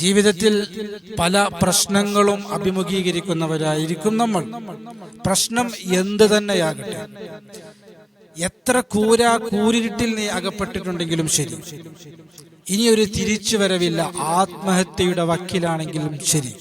ജീവിതത്തിൽ പല പ്രശ്നങ്ങളും അഭിമുഖീകരിക്കുന്നവരായിരിക്കും നമ്മൾ. പ്രശ്നം എന്ത് തന്നെയാകട്ടെ. എത്ര കൂര കൂരിരുട്ടിൽ നീ അകപ്പെട്ടിട്ടുണ്ടെങ്കിലും ശരി. ഇനി ഒരു തിരിച്ചു വരവില്ല. ആത്മഹത്യയുടെ വക്കിലാണെങ്കിലും ശരി.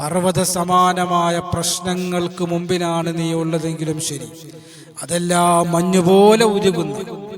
പർവത സമാനമായ പ്രശ്നങ്ങൾക്ക് മുമ്പിലാണ് നീ ഉള്ളതെങ്കിലും ശരി. അതെല്ലാം മഞ്ഞുപോലെ ഉരുകുന്നു.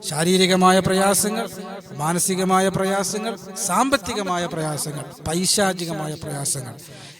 ശാരീരികമായ പ്രയാസങ്ങൾ മാനസികമായ പ്രയാസങ്ങൾ സാമ്പത്തികമായ പ്രയാസങ്ങൾ പൈശാചികമായ പ്രയാസങ്ങൾ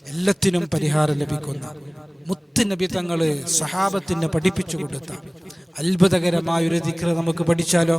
എല്ലാത്തിനും പരിഹാരം ലഭിക്കുന്ന മുത്ത് നബി തങ്ങൾ സഹാബത്തിന് പഠിപ്പിച്ചു കൊടുത്ത അത്ഭുതകരമായ ഒരു ദിക്ര നമുക്ക് പഠിച്ചാലോ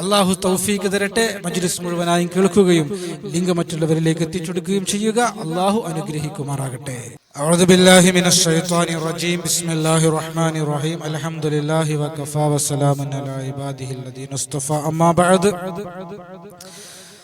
അള്ളാഹു തൗഫീക്ക് തരട്ടെ മജ്ലിസ് മുഴുവനായും കേൾക്കുകയും ലിംഗ മറ്റുള്ളവരിലേക്ക് എത്തിച്ചെടുക്കുകയും ചെയ്യുക അള്ളാഹു അനുഗ്രഹിക്കുമാറാകട്ടെ أعوذ بالله من الشيطان الرجيم بسم الله الرحمن الرحيم الحمد لله وكفى وسلام على عباده الذين اصطفى أما بعد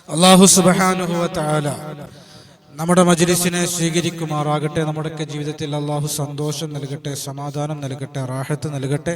അള്ളാഹു സുബഹാനുഹു വതആല നമ്മുടെ മജ്ലിസിനെ സ്വീകരിക്കുമാറാകട്ടെ. നമ്മുടെയൊക്കെ ജീവിതത്തിൽ അള്ളാഹു സന്തോഷം നൽകട്ടെ സമാധാനം നൽകട്ടെ റാഹത്ത് നൽകട്ടെ.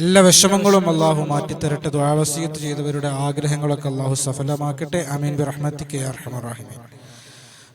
എല്ലാ വിഷമങ്ങളും അള്ളാഹു മാറ്റിത്തരട്ടെ. ദ്വാവസീയത്ത് ചെയ്തവരുടെ ആഗ്രഹങ്ങളൊക്കെ അള്ളാഹു സഫലമാക്കട്ടെ. അമീൻ റഹ്മത്തിക്ക് അർഹമറാഹിമീൻ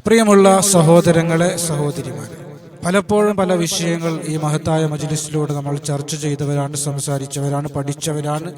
പ്രിയമുള്ള സഹോദരങ്ങളെ സഹോദരിമാരെ പലപ്പോഴും പല വിഷയങ്ങൾ ഈ മഹത്തായ മജ്ലിസിലൂടെ നമ്മൾ ചർച്ച ചെയ്തവരാണ് സംസാരിച്ചവരാണ് പഠിച്ചവരാണ്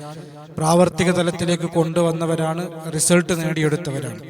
പ്രാവർത്തിക തലത്തിലേക്ക് കൊണ്ടുവന്നവരാണ് റിസൾട്ട് നേടിയെടുത്തവരാണ്.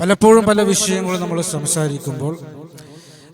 പലപ്പോഴും പല വിഷയങ്ങളും നമ്മൾ സംസാരിക്കുമ്പോൾ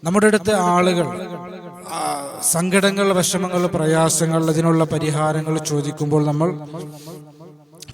നമ്മുടെ അടുത്ത് ആളുകൾ സങ്കടങ്ങൾ വിഷമങ്ങൾ പ്രയാസങ്ങൾ അതിനുള്ള പരിഹാരങ്ങൾ ചോദിക്കുമ്പോൾ നമ്മൾ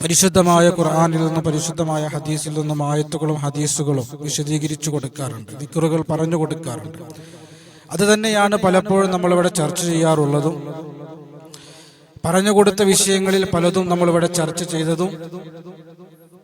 പരിശുദ്ധമായ ഖുർആാനിൽ നിന്നും പരിശുദ്ധമായ ഹദീസിൽ നിന്നും ആയത്തുകളും ഹദീസുകളും വിശദീകരിച്ചു കൊടുക്കാറുണ്ട്. ദിക്കറുകൾ പറഞ്ഞു കൊടുക്കാറുണ്ട്. അത് തന്നെയാണ് പലപ്പോഴും നമ്മളിവിടെ ചർച്ച ചെയ്യാറുള്ളതും. പറഞ്ഞു കൊടുത്ത വിഷയങ്ങളിൽ പലതും നമ്മളിവിടെ ചർച്ച ചെയ്തതും.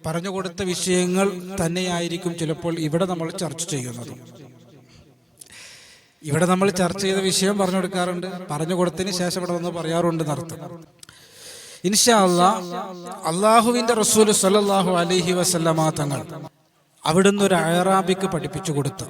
പറഞ്ഞു കൊടുത്ത വിഷയങ്ങൾ തന്നെയായിരിക്കും ചിലപ്പോൾ ഇവിടെ നമ്മൾ ചർച്ച ചെയ്യുന്നത്. ഇവിടെ നമ്മൾ ചർച്ച ചെയ്ത വിഷയം പറഞ്ഞു കൊടുക്കാറുണ്ട്. പറഞ്ഞു കൊടുത്തതിന് ശേഷം ഇവിടെ വന്ന് പറയാറുണ്ട് നടത്തും ഇൻഷാ അല്ലാ അള്ളാഹുവിന്റെ റസൂൽ സല്ലല്ലാഹു അലഹി വസല്ലമ തങ്ങൾ അവിടുന്ന് ഒരു അയറാബിക്ക് പഠിപ്പിച്ചു കൊടുത്തു.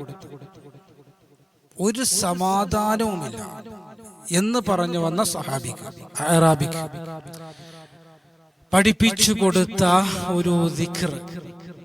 ഒരു സമാധാനവുമില്ല എന്ന് പറഞ്ഞു വന്ന സഹാബിക്ക് അയറാബിക്ക് പഠിപ്പിച്ചു കൊടുത്ത ഒരു ദിഖർ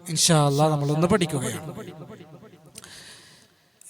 ഇൻഷാ അല്ലാ നമ്മളൊന്ന് പഠിക്കുകയാണ്.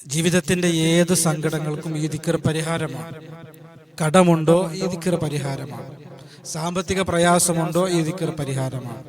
ജീവിതത്തിന്റെ ഏത് സങ്കടങ്ങൾക്കും ഈ ദിക്കർ പരിഹാരമാണ്. കടമുണ്ടോ? ഈ ദിക്കർ പരിഹാരമാണ്. സാമ്പത്തിക പ്രയാസമുണ്ടോ? ഈ ദിക്കർ പരിഹാരമാണ്.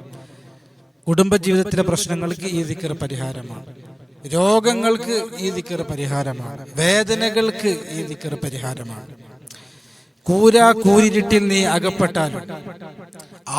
കുടുംബജീവിതത്തിലെ പ്രശ്നങ്ങൾക്ക് ഈ ദിക്കർ പരിഹാരമാണ്. രോഗങ്ങൾക്ക് ഈ ദിക്കർ പരിഹാരമാണ്. വേദനകൾക്ക് ഈ ദിക്കർ പരിഹാരമാണ്. കൂര കൂരിരുട്ടിൽ നീ അകപ്പെട്ടാലും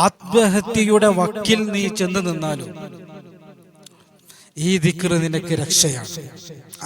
ആത്മഹത്യയുടെ വക്കിൽ നീ ചെന്ന് നിന്നാലും ഈ ദിക്കർ നിനക്ക് രക്ഷയാണ്.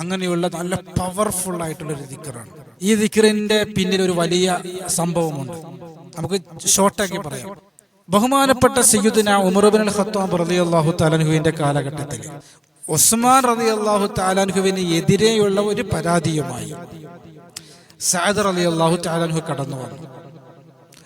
അങ്ങനെയുള്ള നല്ല പവർഫുൾ ആയിട്ടുള്ള ഒരു ദിക്കറാണ് ഈ ദിക്കറിന്റെ പിന്നിൽ ഒരു വലിയ സംഭവമുണ്ട്. നമുക്ക് ഷോർട്ടാക്കി പറയാം. ബഹുമാനപ്പെട്ട സയ്യുദിന ഉമർബിൻ ഖത്താബ് റതി അള്ളാഹു താലൻഹുവിന്റെ കാലഘട്ടത്തിൽ ഉസ്മാൻ റതി അള്ളാഹു താലാൻഹുവിന് എതിരെയുള്ള ഒരു പരാതിയുമായി സഅദ് അലി അള്ളാഹു താലു കടന്നു വന്നു.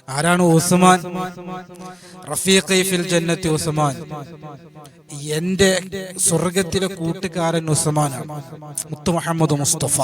ആരാണ് ഉസ്മാൻ? റഫീഖ് ഫിൽ ജന്നത്തി ഉസ്മാൻ. എന്റെ സ്വർഗത്തിലെ കൂട്ടുകാരൻ ഉസ്മാനാണ്. മുത്തു മുഹമ്മദ് മുസ്തഫ.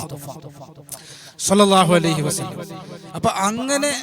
സല്ലല്ലാഹു അലൈഹി വസല്ലം. അപ്പൊ അങ്ങനെ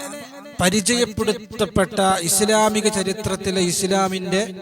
പരിചയപ്പെടുത്തപ്പെട്ട ഇസ്ലാമിക ചരിത്രത്തിലെ ഇസ്ലാമിന്റെ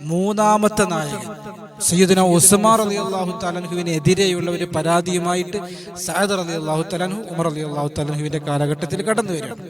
മൂന്നാമത്തെ നായകൻ സയ്യിദിന ഉസ്മാർ അലി അള്ളാഹു താലൻഹുവിന് എതിരെയുള്ള ഒരു പരാതിയുമായിട്ട് സയദ് അലി അള്ളാഹു തലൻഹു ഉമർ അലി അള്ളാഹു തലൻഹുവിന്റെ കാലഘട്ടത്തിൽ കടന്നു വരികയാണ്.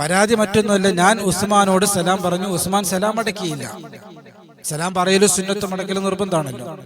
പരാതി മറ്റൊന്നുമല്ല ഞാൻ ഉസ്മാനോട് സലാം പറഞ്ഞു ഉസ്മാൻ സലാം അടക്കിയില്ല. സലാം പറയലും സുന്നത്ത് മടക്കലും നിർബന്ധമാണല്ലോ.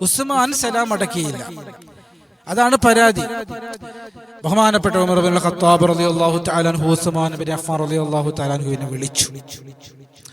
ഉസ്മാൻ സലാം അടക്കിയില്ല. അതാണ് പരാതി. ബഹുമാനപ്പെട്ട ഉമർ ബിൻ ഖത്താബ് റളിയല്ലാഹു തആല അൻഹു ഉസ്മാൻ ബിൻ അഫ്ഫാൻ റളിയല്ലാഹു തആല അൻഹുവിനെ വിളിച്ചു.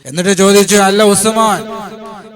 എന്നിട്ട് ചോദിച്ചു അല്ല ഉസ്മാൻ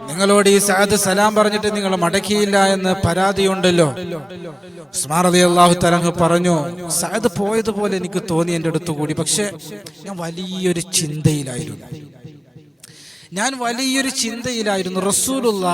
നിങ്ങളോട് ഈ സഅദ് സലാം പറഞ്ഞിട്ട് നിങ്ങൾ മടക്കിയില്ല എന്ന് പരാതിയുണ്ടല്ലോ? ഉസ്മാൻ റളിയല്ലാഹു തആല അൻഹു പറഞ്ഞു സഅദ് പോയതുപോലെ എനിക്ക് തോന്നി എന്റെ അടുത്ത് കൂടി പക്ഷെ ഞാൻ വലിയൊരു ചിന്തയിലായിരുന്നു. ഞാൻ വലിയൊരു ചിന്തയിലായിരുന്നു. റസൂലുള്ള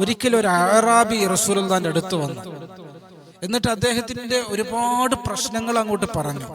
ഒരിക്കലും ഒരു അറാബി റസൂലുള്ളാന്റെ അടുത്ത് വന്നു. എന്നിട്ട് അദ്ദേഹത്തിന്റെ ഒരുപാട് പ്രശ്നങ്ങൾ അങ്ങോട്ട് പറഞ്ഞു.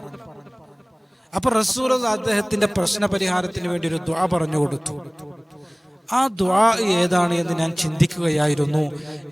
അപ്പൊ റസൂർ അദ്ദേഹത്തിന്റെ പ്രശ്ന പരിഹാരത്തിന് വേണ്ടി ഒരു ദ്വാ പറഞ്ഞു കൊടുത്തു. ആ ദ്വാ ഏതാണ് എന്ന് ഞാൻ ചിന്തിക്കുകയായിരുന്നു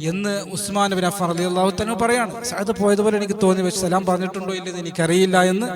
എന്ന് ഉസ്മാൻ ബിൻ അഫർ അലി അള്ളാഹു തന്നെ പറയാണ്. അത് പോയതുപോലെ എനിക്ക് തോന്നി വെച്ച് സലാം പറഞ്ഞിട്ടുണ്ടോ ഇല്ലെന്ന് എനിക്കറിയില്ല എന്ന്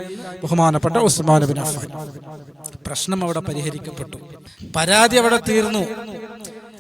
ബഹുമാനപ്പെട്ട ഉസ്മാൻ ബിൻ അഫ്ഫാൻ. പ്രശ്നം അവിടെ പരിഹരിക്കപ്പെട്ടു. പരാതി അവിടെ തീർന്നു.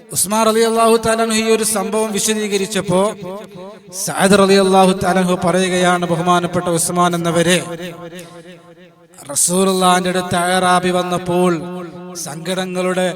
ഉസ്മാൻ അലി അള്ളാഹു താലാൻഹു ഈ ഒരു സംഭവം വിശദീകരിച്ചപ്പോ സഅദ് അലി അള്ളാഹു താലാൻഹു പറയുകയാണ് ബഹുമാനപ്പെട്ട ഉസ്മാൻ എന്നവരെ റസൂലുള്ളാന്റെ അടുത്ത് അയറാബി വന്നപ്പോൾ സങ്കടങ്ങളുടെ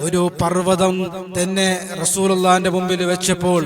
ഒരു പർവതം തന്നെ റസൂലുള്ളാന്റെ മുമ്പിൽ വെച്ചപ്പോൾ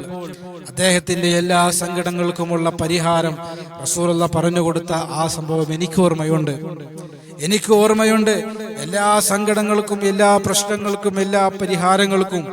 അദ്ദേഹത്തിന്റെ എല്ലാ സങ്കടങ്ങൾക്കുമുള്ള പരിഹാരം റസൂലുള്ള പറഞ്ഞു കൊടുത്ത ആ സംഭവം എനിക്ക് ഓർമ്മയുണ്ട് എനിക്ക് ഓർമ്മയുണ്ട് എല്ലാ സങ്കടങ്ങൾക്കും എല്ലാ പ്രശ്നങ്ങൾക്കും എല്ലാ പരിഹാരങ്ങൾക്കും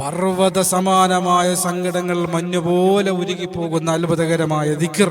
പർവത സമാനമായ സങ്കടങ്ങൾ മഞ്ഞുപോലെ ഉരുകിപ്പോകുന്ന അത്ഭുതകരമായ ദിക്കർ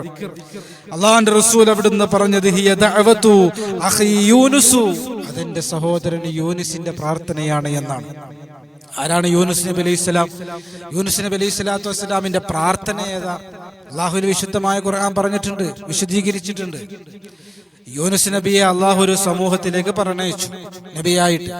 അള്ളാന്റെ റസൂൽ അവിടുന്ന് പറഞ്ഞത് അതെന്റെ സഹോദരൻ യൂനിസിന്റെ പ്രാർത്ഥനയാണ് എന്നാണ്. ആരാണ് യൂനുസ് നബി അലൈഹി സ്വലാം? യൂനുസ് നബി അലൈഹി സ്വലാത്തു വസ്സലാമിന്റെ പ്രാർത്ഥന ഏതാ? അള്ളാഹുവിന് വിശുദ്ധമായ ഖുർആൻ പറഞ്ഞിട്ടുണ്ട് വിശദീകരിച്ചിട്ടുണ്ട്. യൂനുസ് നബിയെ അള്ളാഹു ഒരു സമൂഹത്തിലേക്ക് പറഞ്ഞയച്ചു. നബിയായിട്ട്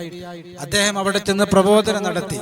അദ്ദേഹം അവിടെ ചെന്ന് പ്രബോധനം നടത്തി.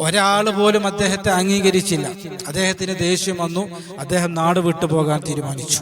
ഒരാൾ പോലും അദ്ദേഹത്തെ അംഗീകരിച്ചില്ല. അദ്ദേഹത്തിന് ദേഷ്യം വന്നു. അദ്ദേഹം നാട് വിട്ടു പോകാൻ തീരുമാനിച്ചു.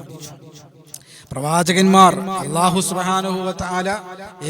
പ്രവാചകന്മാർ അള്ളാഹു സുബാനുഹുവല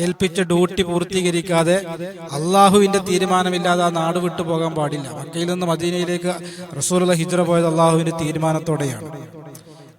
ഏൽപ്പിച്ച ഡ്യൂട്ടി പൂർത്തീകരിക്കാതെ അള്ളാഹുവിന്റെ തീരുമാനമില്ലാതെ ആ നാട് വിട്ടു പോകാൻ പാടില്ല. മക്കയിൽ നിന്ന് മദീനയിലേക്ക് റസൂലുള്ള ഹിജ്ര പോയത് അള്ളാഹുവിന്റെ തീരുമാനത്തോടെയാണ്.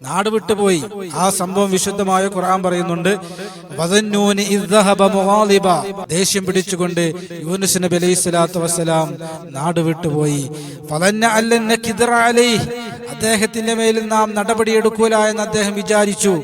നാട് വിട്ടുപോയി ആ സംഭവം വിശുദ്ധമായ ഖുർആൻ പറയുന്നുണ്ട്. ദേഷ്യം പിടിച്ചുകൊണ്ട് യൂനുസ് നബി അലൈഹി സ്വലാത്തു വസ്സലാം നാട് വിട്ടുപോയി അദ്ദേഹത്തിന്റെ മേലിൽ നാം നടപടിയെടുക്കൂല എന്ന് അദ്ദേഹം വിചാരിച്ചു.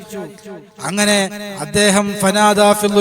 അങ്ങനെ അദ്ദേഹം ഫനാദാഫിൽ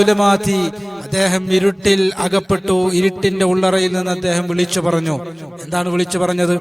അദ്ദേഹം ഇരുട്ടിൽ അകപ്പെട്ടു ഇരുട്ടിന്റെ ഉള്ളറയിൽ നിന്ന് അദ്ദേഹം വിളിച്ചു പറഞ്ഞു. എന്താണ് വിളിച്ചു പറഞ്ഞത്?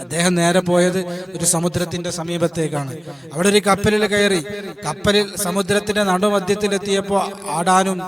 അദ്ദേഹം നേരെ പോയത് ഒരു സമുദ്രത്തിന്റെ സമീപത്തേക്കാണ്. അവിടെ ഒരു കപ്പലിൽ കയറി. കപ്പലിൽ സമുദ്രത്തിന്റെ നടുമധ്യത്തിലെത്തിയപ്പോ ആടാനും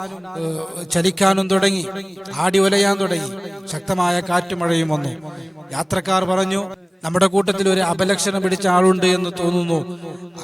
ചലിക്കാനും തുടങ്ങി. ആടി ഉലയാൻ തുടങ്ങി. ശക്തമായ കാറ്റുമഴയും വന്നു. യാത്രക്കാർ പറഞ്ഞു നമ്മുടെ കൂട്ടത്തിൽ ഒരു അപലക്ഷണം പിടിച്ച ആളുണ്ട് എന്ന് തോന്നുന്നു.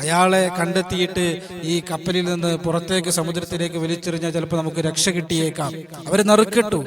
അയാളെ കണ്ടെത്തിയിട്ട് ഈ കപ്പലിൽ നിന്ന് പുറത്തേക്ക് സമുദ്രത്തിലേക്ക് വലിച്ചെറിഞ്ഞാൽ ചിലപ്പോൾ നമുക്ക് രക്ഷ കിട്ടിയേക്കാം. അവർ നറുക്കിട്ടു.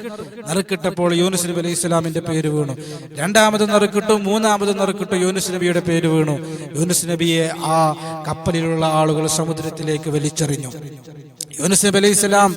നറുക്കിട്ടപ്പോൾ യൂനുസ് നബി അലൈഹി ഇസ്ലാമിന്റെ പേര് വീണു. രണ്ടാമത് നറുക്കിട്ടു മൂന്നാമത് നറുക്കിട്ടു യൂനുസ് നബിയുടെ പേര് വീണു. യൂനുസ് നബിയെ ആ കപ്പലിലുള്ള ആളുകൾ സമുദ്രത്തിലേക്ക് വലിച്ചെറിഞ്ഞു. യൂനുസ് നബി അലൈഹി സ്വലാം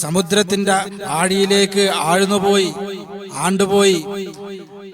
സമുദ്രത്തിന്റെ ആഴിയിലേക്ക് ആഴ്ന്നുപോയി. ആണ്ടുപോയി.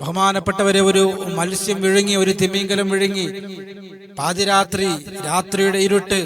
ബഹുമാനപ്പെട്ടവരെ ഒരു മത്സ്യം വിഴുങ്ങി ഒരു തിമിംഗലം വിഴുങ്ങി. പാതിരാത്രി രാത്രിയുടെ ഇരുട്ട്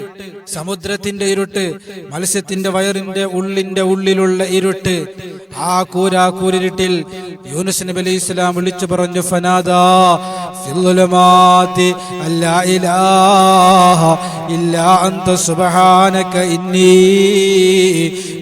സമുദ്രത്തിന്റെ ഇരുട്ട് മത്സ്യത്തിന്റെ വയറിന്റെ ഉള്ളിന്റെ ഉള്ളിലുള്ള ഇരുട്ട്. ആ കൂരാ കൂരിരുട്ടിൽ യൂനുസ് നബി അലൈഹി ഇസ്ലാം വിളിച്ചു പറഞ്ഞു ഫനാദാ ഫില്ലുലമാതി അല്ലാ ഇലാഹ ഇല്ലാ അന്ത സുബ്ഹാനക ഇന്നി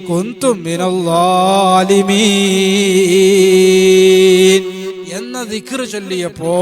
കുന്തു മിനൽ ളാലിമീൻ എന്ന ദിക്ർ ചൊല്ലിയപ്പോ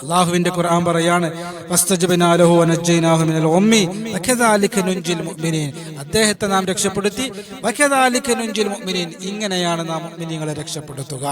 അള്ളാഹുവിന്റെ ഖുർആൻ പറയാണ് വസ്തജബ്നാലഹു വനജ്ജയ്നാഹു മിനൽ ഉമ്മി വകദാലിക നുൻജിൽ മുഅ്മിനീൻ. അദ്ദേഹത്തെ നാം രക്ഷപ്പെടുത്തി. വഖ്യദാലിക്കനുഞ്ചിൽ മുഅ്മിനീൻ. ഇങ്ങനെയാണ് നാം മുഅ്മിനീങ്ങളെ രക്ഷപ്പെടുത്തുക.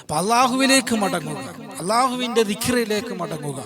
അപ്പൊ അള്ളാഹുവിലേക്ക് മടങ്ങുക. അള്ളാഹുവിന്റെ ദിഖറിലേക്ക് മടങ്ങുക.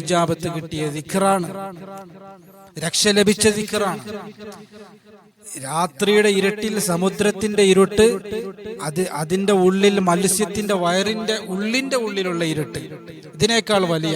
ഇജാബത്ത് കിട്ടിയ ദിക്റാണ് രക്ഷ ലഭിച്ച ദിക്റാണ് രാത്രിയുടെ ഇരുട്ടിൽ സമുദ്രത്തിന്റെ ഇരുട്ട് അത് അതിന്റെ ഉള്ളിൽ മത്സ്യത്തിന്റെ വയറിന്റെ ഉള്ളിന്റെ ഉള്ളിലുള്ള ഇരുട്ട്. ഇതിനേക്കാൾ വലിയ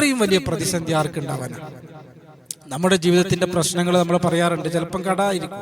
ഇത്രയും വലിയ പ്രതിസന്ധി ആർക്കുണ്ടാവാനാണ് നമ്മുടെ ജീവിതത്തിന്റെ പ്രശ്നങ്ങൾ നമ്മൾ പറയാറുണ്ട്. ചിലപ്പം കട ആയിരിക്കും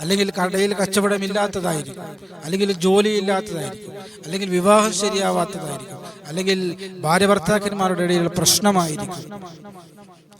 അല്ലെങ്കിൽ കടയിൽ കച്ചവടമില്ലാത്തതായിരിക്കും. അല്ലെങ്കിൽ ജോലി ഇല്ലാത്തതായിരിക്കും അല്ലെങ്കിൽ വിവാഹം ശരിയാവാത്തതായിരിക്കും. അല്ലെങ്കിൽ ഭാര്യ ഭർത്താക്കന്മാരുടെ ഇടയിൽ പ്രശ്നമായിരിക്കും.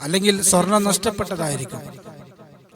അല്ലെങ്കിൽ സ്വർണം നഷ്ടപ്പെട്ടതായിരിക്കും.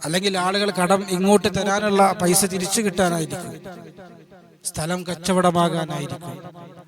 അല്ലെങ്കിൽ ആളുകൾ കടം ഇങ്ങോട്ട് തരാനുള്ള പൈസ തിരിച്ചു കിട്ടാനായിരിക്കും. സ്ഥലം കച്ചവടമാകാനായിരിക്കും.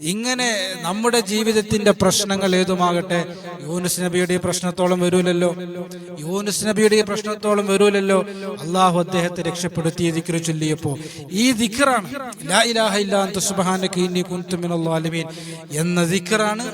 ഇങ്ങനെ നമ്മുടെ ജീവിതത്തിന്റെ പ്രശ്നങ്ങൾ ഏതുമാകട്ടെ? യൂനുസ് നബിയുടെ പ്രശ്നത്തോളം വരൂലല്ലോ. യൂനുസ് നബിയുടെ പ്രശ്നത്തോളം വരൂലല്ലോ. അള്ളാഹു അദ്ദേഹത്തെ രക്ഷപ്പെടുത്തി ദിക്റ് ചൊല്ലിയപ്പോ. ഈ ളാലിമീൻ എന്ന ദിക്റാണ്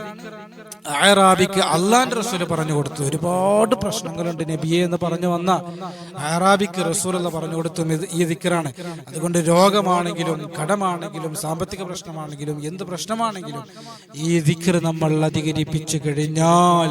അയറാബിക്ക് അള്ളാന്റെ റസൂൽ പറഞ്ഞു കൊടുത്തു. ഒരുപാട് പ്രശ്നങ്ങളുണ്ട് നബിയെ എന്ന് പറഞ്ഞു വന്ന അയറാബിക്ക് റസൂൽ എന്ന് പറഞ്ഞു കൊടുത്തു ഈ ദിക്കറാണ് അതുകൊണ്ട് രോഗമാണെങ്കിലും കടമാണെങ്കിലും സാമ്പത്തിക പ്രശ്നമാണെങ്കിലും എന്ത് പ്രശ്നമാണെങ്കിലും ഈ ദിക്കർ നമ്മൾ അധികരിപ്പിച്ചു കഴിഞ്ഞാൽ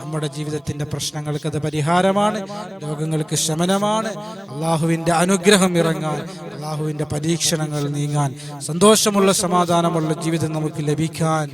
നമ്മുടെ ജീവിതത്തിന്റെ പ്രശ്നങ്ങൾക്ക് അത് പരിഹാരമാണ് രോഗങ്ങൾക്ക് ശമനമാണ് അള്ളാഹുവിന്റെ അനുഗ്രഹം ഇറങ്ങാൻ അള്ളാഹുവിന്റെ പരീക്ഷണങ്ങൾ നീങ്ങാൻ സന്തോഷമുള്ള സമാധാനമുള്ള ജീവിതം നമുക്ക് ലഭിക്കാൻ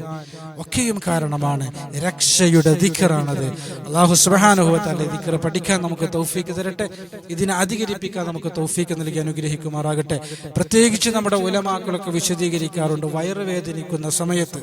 ഒക്കെയും കാരണമാണ്. രക്ഷയുടെ ദിക്കറാണത്. അള്ളാഹു സുബാനുഭവത്താലെ ദിക്കർ പഠിക്കാൻ നമുക്ക് തൗഫീക്ക് തരട്ടെ. ഇതിനെ അധികരിപ്പിക്കാൻ നമുക്ക് തൗഫീക്ക് നൽകി അനുഗ്രഹിക്കുമാറാകട്ടെ. പ്രത്യേകിച്ച് നമ്മുടെ ഉലമാക്കളൊക്കെ വിശദീകരിക്കാറുണ്ട്. വയറ് വേദനിക്കുന്ന സമയത്ത്.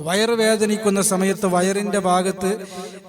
വയറ് വേദനിക്കുന്ന സമയത്ത് വയറിന്റെ ഭാഗത്ത്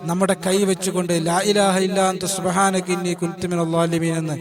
നമ്മുടെ കൈ വെച്ചുകൊണ്ട് ലാ ഇലാഹ ഇല്ലാന്ത സുബഹാനകിന്നി അള്ളാലിമീൻ എന്ന്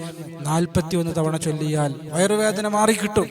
നാൽപ്പത്തി ഒന്ന് തവണ ചൊല്ലിയാൽ വയറുവേദന മാറിക്കിട്ടും.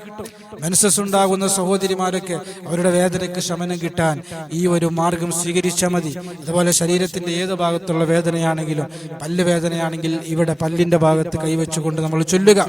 മനസ്സസ്സുണ്ടാകുന്ന സഹോദരിമാരൊക്കെ അവരുടെ വേദനയ്ക്ക് ശമനം കിട്ടാൻ ഈ ഒരു മാർഗം സ്വീകരിച്ചാൽ മതി. അതുപോലെ ശരീരത്തിന്റെ ഏത് ഭാഗത്തുള്ള വേദനയാണെങ്കിലും പല്ല് വേദനയാണെങ്കിൽ ഇവിടെ പല്ലിന്റെ ഭാഗത്ത് കൈവച്ചുകൊണ്ട് നമ്മൾ ചൊല്ലുക.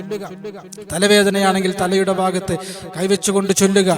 തലവേദനയാണെങ്കിൽ തലയുടെ ഭാഗത്ത് കൈവച്ചുകൊണ്ട് ചൊല്ലുക.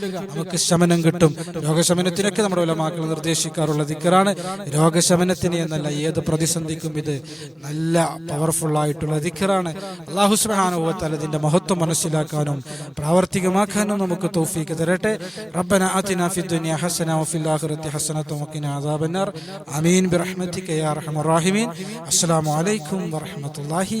നമുക്ക് ശമനം കിട്ടും. രോഗശമനത്തിനൊക്കെ നമ്മുടെ ഉലമാക്കൾ നിർദ്ദേശിക്കാറുള്ള ദിക്കറാണ്. രോഗശമനത്തിന് എന്നല്ല ഏത് പ്രതിസന്ധിക്കും ഇത് നല്ല പവർഫുൾ ആയിട്ടുള്ള ദിക്കറാണ്. അള്ളാഹുസ്ബഹാനുഭവത്താൽ ഇതിന്റെ മഹത്വം മനസ്സിലാക്കാനും പ്രാവർത്തികമാക്കാനും നമുക്ക് തൗഫീക്ക് തരട്ടെ റബ്ബന ആതിന ഫി ദുനിയ ഹസന വഫിൽ ആഖിറതി ഹസനത വഖിന അദാബന്നാർ ആമീൻ ബിറഹ്മതിക യാ അർഹമർ റഹീമീൻ അസ്സലാമു അലൈക്കും വറഹ്മത്തുള്ളാഹി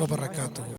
വബറകാതുഹു